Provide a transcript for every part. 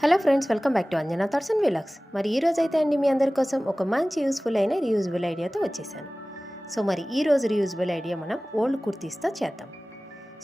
Hello friends welcome back to Anjana thoughts and vlogs మరి ఈ రోజు అయితే అండి మీ అందరి కోసం ఒక మంచి యూస్ఫుల్ అయిన రీయూజబుల్ ఐడియాతో వచ్చేసాను. సో మరి ఈ రోజు రీయూజబుల్ ఐడియా మనం ఓల్డ్ కుర్తీస్తో చేద్దాం.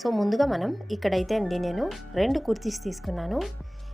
సో ముందుగా మనం ఇక్కడైతే అండి నేను రెండు కుర్తీస్ తీసుకున్నాను.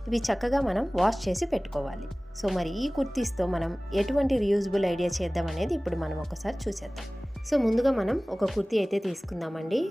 ఇవి చక్కగా మనం వాష్ చేసి పెట్టుకోవాలి. సో మరి ఈ కుర్తీస్తో మనం ఎటువంటి రీయూజబుల్ ఐడియా చేద్దాం అనేది ఇప్పుడు మనం ఒకసారి చూసేద్దాం. సో ముందుగా మనం ఒక కుర్తీ అయితే తీసుకుందామండి.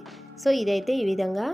సో ఇదైతే ఈ విధంగా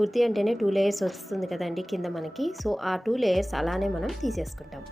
కుర్తీ అంటేనే టూ లేయర్స్ వస్తుంది కదండి కింద మనకి. సో ఆ టూ లేయర్స్ అలానే మనం తీసేసుకుంటాం.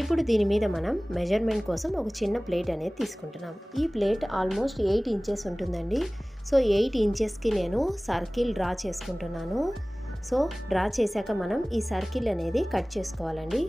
ఇప్పుడు దీని మీద మనం మెజర్మెంట్ కోసం ఒక చిన్న ప్లేట్ అనేది తీసుకుంటున్నాం. ఈ ప్లేట్ ఆల్మోస్ట్ ఎయిట్ ఇంచెస్ ఉంటుందండి. సో ఎయిట్ ఇంచెస్కి నేను సర్కిల్ డ్రా చేసుకుంటున్నాను. సో డ్రా చేశాక మనం ఈ సర్కిల్ అనేది కట్ చేసుకోవాలండి.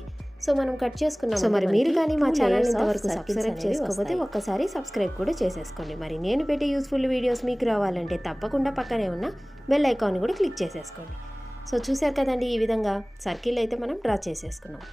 సో మనం కట్ చేసుకున్నాం సో మరి మీరు కానీ మా ఛానల్ ఇంతవరకు సబ్స్క్రైబ్ చేసుకోకపోతే ఒక్కసారి సబ్స్క్రైబ్ కూడా చేసేసుకోండి. మరి నేను పెట్టే యూస్ఫుల్ వీడియోస్ మీకు రావాలంటే తప్పకుండా పక్కనే ఉన్న బెల్ ఐకాన్ కూడా క్లిక్ చేసేసుకోండి. సో చూసారు కదండి ఈ విధంగా సర్కిల్ అయితే మనం డ్రా చేసేసుకున్నాం.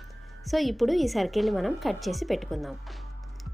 సో ఇప్పుడు ఈ సర్కిల్ని మనం కట్ చేసి పెట్టుకుందాం.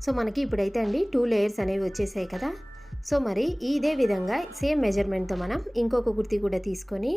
సో మనకి ఇప్పుడైతే అండి టూ లేయర్స్ అనేవి వచ్చేసాయి కదా. సో మరి ఇదే విధంగా సేమ్ మెజర్మెంట్తో మనం ఇంకొక కుర్తీ కూడా తీసుకొని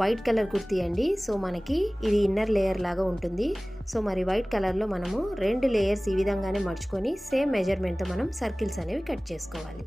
వైట్ కలర్ కుర్తీ అండి. సో మనకి ఇది ఇన్నర్ లేయర్ లాగా ఉంటుంది. సో మరి వైట్ కలర్లో మనము రెండు లేయర్స్ ఈ విధంగానే మర్చుకొని సేమ్ మెజర్మెంట్తో మనం సర్కిల్స్ అనేవి కట్ చేసుకోవాలి.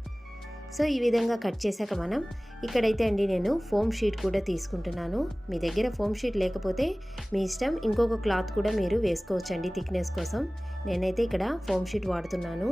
సో ఈ విధంగా కట్ చేశాక మనం ఇక్కడైతే అండి నేను ఫోమ్ షీట్ కూడా తీసుకుంటున్నాను. మీ దగ్గర ఫోమ్ షీట్ లేకపోతే మీ ఇష్టం ఇంకొక క్లాత్ కూడా మీరు వేసుకోవచ్చండి థిక్నెస్ కోసం. నేనైతే ఇక్కడ ఫోమ్ షీట్ వాడుతున్నాను.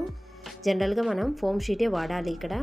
జనరల్గా మనం ఫోమ్ షీటే వాడాలి ఇక్కడ.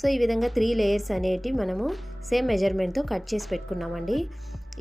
సో ఈ విధంగా త్రీ లేయర్స్ అనేటివి మనము సేమ్ మెజర్మెంట్తో కట్ చేసి పెట్టుకున్నామండి.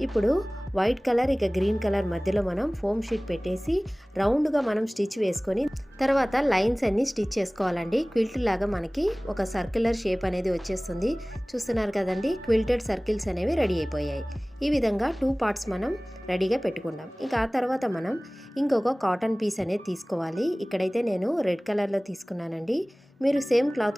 ఇప్పుడు వైట్ కలర్ ఇక గ్రీన్ కలర్ మధ్యలో మనం ఫోమ్ షీట్ పెట్టేసి రౌండ్గా మనం స్టిచ్ వేసుకొని తర్వాత లైన్స్ అన్ని స్టిచ్ చేసుకోవాలండి. క్విల్ట్ లాగా మనకి ఒక సర్క్యులర్ షేప్ అనేది వచ్చేస్తుంది. చూస్తున్నారు కదండి క్విల్టెడ్ సర్కిల్స్ అనేవి రెడీ అయిపోయాయి. ఈ విధంగా టూ పార్ట్స్ మనం రెడీగా పెట్టుకుందాం ఇంకా ఆ తర్వాత మనం ఇంకొక కాటన్ పీస్ అనేది తీసుకోవాలి. ఇక్కడైతే నేను రెడ్ కలర్లో తీసుకున్నానండి. మీరు సేమ్ క్లాత్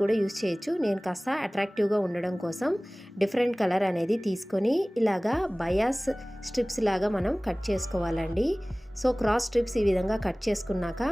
కూడా యూస్ చేయొచ్చు. నేను కాస్త అట్రాక్టివ్గా ఉండడం కోసం డిఫరెంట్ కలర్ అనేది తీసుకొని ఇలాగా బయాస్ స్ట్రిప్స్ లాగా మనం కట్ చేసుకోవాలండి. సో క్రాస్ స్ట్రిప్స్ ఈ విధంగా కట్ చేసుకున్నాక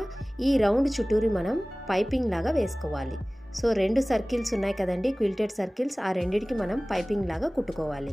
ఈ రౌండ్ చుట్టూరి మనం పైపింగ్ లాగా వేసుకోవాలి. సో రెండు సర్కిల్స్ ఉన్నాయి కదండి క్విల్టెడ్ సర్కిల్స్ ఆ రెండిటికి మనం పైపింగ్ లాగా కుట్టుకోవాలి.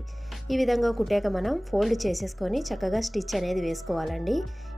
ఈ విధంగా కుట్టాక మనం ఫోల్డ్ చేసేసుకొని చక్కగా స్టిచ్ అనేది వేసుకోవాలండి.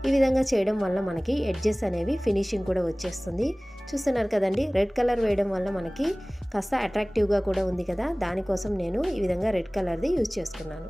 ఈ విధంగా చేయడం వల్ల మనకి ఎడ్జెస్ అనేవి ఫినిషింగ్ కూడా వచ్చేస్తుంది. చూస్తున్నారు కదండి రెడ్ కలర్ వేయడం వల్ల మనకి కాస్త అట్రాక్టివ్గా కూడా ఉంది కదా దానికోసం నేను ఈ విధంగా రెడ్ కలర్ది యూజ్ చేసుకున్నాను.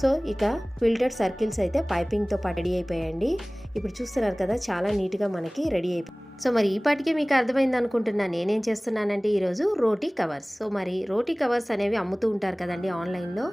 సో ఇక క్విల్టెడ్ సర్కిల్స్ అయితే పైపింగ్తో పాటు రెడీ అయిపోయాయండి. ఇప్పుడు చూస్తున్నారు కదా చాలా నీట్గా మనకి రెడీ అయిపోయి సో మరి ఈ పాటికే మీకు అర్థమైంది అనుకుంటున్నా. నేనేం చేస్తున్నానంటే ఈరోజు రోటీ కవర్స్. సో మరి రోటీ కవర్స్ అనేవి అమ్ముతూ ఉంటారు కదండి ఆన్లైన్లో.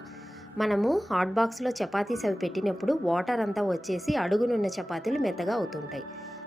మనము హాట్ బాక్స్లో చపాతీస్ అవి పెట్టినప్పుడు వాటర్ అంతా వచ్చేసి అడుగునున్న చపాతీలు మెత్తగా అవుతుంటాయి.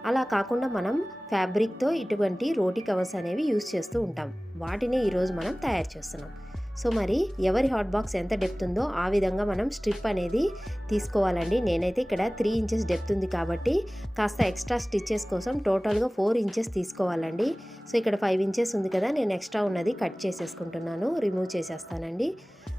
అలా కాకుండా మనం ఫ్యాబ్రిక్తో ఇటువంటి రోటీ కవర్స్ అనేవి యూస్ చేస్తూ ఉంటాం. వాటిని ఈరోజు మనం తయారు చేస్తున్నాం. సో మరి ఎవరి హాట్ బాక్స్ ఎంత డెప్త్ ఉందో ఆ విధంగా మనం స్ట్రిప్ అనేది తీసుకోవాలండి. నేనైతే ఇక్కడ త్రీ ఇంచెస్ డెప్త్ ఉంది కాబట్టి కాస్త ఎక్స్ట్రా స్టిచ్చెస్ కోసం టోటల్గా ఫోర్ ఇంచెస్ తీసుకోవాలండి. సో ఇక్కడ ఫైవ్ ఇంచెస్ ఉంది కదా నేను ఎక్స్ట్రా ఉన్నది కట్ చేసేసుకుంటున్నాను రిమూవ్ చేసేస్తానండి.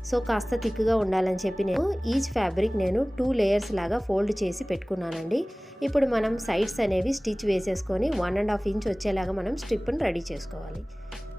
సో కాస్త థిక్గా ఉండాలని చెప్పి నేను ఈచ్ ఫ్యాబ్రిక్ నేను టూ లేయర్స్ లాగా ఫోల్డ్ చేసి పెట్టుకున్నానండి. ఇప్పుడు మనం సైడ్స్ అనేవి స్టిచ్ వేసేసుకొని వన్ అండ్ హాఫ్ ఇంచ్ వచ్చేలాగా మనం స్ట్రిప్ను రెడీ చేసుకోవాలి.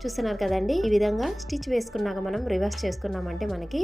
చూస్తున్నారు కదండి. ఈ విధంగా స్టిచ్ వేసుకున్నాక మనం రివర్స్ చేసుకున్నామంటే మనకి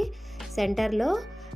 సెంటర్లో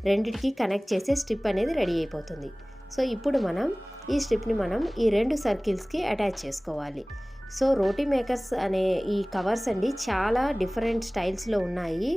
రెండిటికి కనెక్ట్ చేసే స్ట్రిప్ అనేది రెడీ అయిపోతుంది. సో ఇప్పుడు మనం ఈ స్ట్రిప్ని మనం ఈ రెండు సర్కిల్స్కి అటాచ్ చేసుకోవాలి. సో రోటీ మేకర్స్ అనే ఈ కవర్స్ అండి చాలా డిఫరెంట్ స్టైల్స్లో ఉన్నాయి.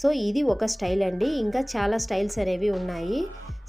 సో ఇది ఒక స్టైల్ అండి. ఇంకా చాలా స్టైల్స్ అనేవి ఉన్నాయి.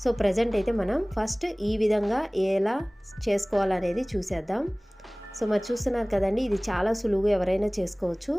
సో ప్రజెంట్ అయితే మనం ఫస్ట్ ఈ విధంగా ఎలా చేసుకోవాలనేది చూసేద్దాం. సో మరి చూస్తున్నారు కదండి ఇది చాలా సులువుగా ఎవరైనా చేసుకోవచ్చు.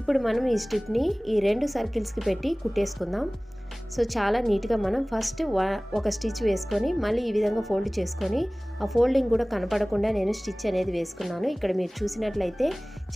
ఇప్పుడు మనం ఈ స్ట్రిప్ని ఈ రెండు సర్కిల్స్కి పెట్టి కుట్టేసుకుందాం. సో చాలా నీట్గా మనం ఫస్ట్ ఒక స్టిచ్ వేసుకొని మళ్ళీ ఈ విధంగా ఫోల్డ్ చేసుకొని ఆ ఫోల్డింగ్ కూడా కనపడకుండా నేను స్టిచ్ అనేది వేసుకున్నాను. ఇక్కడ మీరు చూసినట్లయితే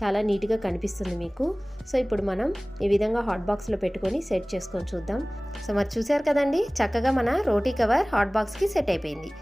చాలా నీట్గా కనిపిస్తుంది మీకు. సో ఇప్పుడు మనం ఈ విధంగా హాట్ బాక్స్లో పెట్టుకొని సెట్ చేసుకొని చూద్దాం. సో మరి చూసారు కదండి చక్కగా మన రోటీ కవర్ హాట్ బాక్స్కి సెట్ అయిపోయింది.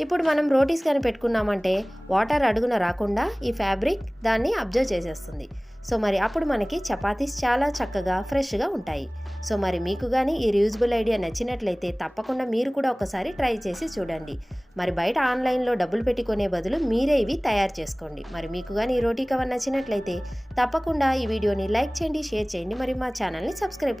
ఇప్పుడు మనం రోటీస్ కానీ పెట్టుకున్నామంటే వాటర్ అడుగున రాకుండా ఈ ఫ్యాబ్రిక్ దాన్ని అబ్జర్వ్ చేసేస్తుంది. సో మరి అప్పుడు మనకి చపాతీస్ చాలా చక్కగా ఫ్రెష్గా ఉంటాయి. సో మరి మీకు కానీ ఈ రీయూజబుల్ ఐడియా నచ్చినట్లయితే తప్పకుండా మీరు కూడా ఒకసారి ట్రై చేసి చూడండి. మరి బయట ఆన్లైన్లో డబ్బులు పెట్టుకునే బదులు మీరే ఇవి తయారు చేసుకోండి. మరి మీకు కానీ ఈ రోటీ కవర్ నచ్చినట్లయితే తప్పకుండా ఈ వీడియోని లైక్ చేయండి షేర్ చేయండి మరి మా ఛానల్ని సబ్స్క్రైబ్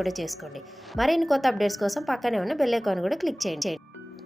కూడా చేసుకోండి. మరిన్ని కొత్త అప్డేట్స్ కోసం పక్కనే ఉన్న బెల్ ఐకాన్ కూడా క్లిక్ చేయండి.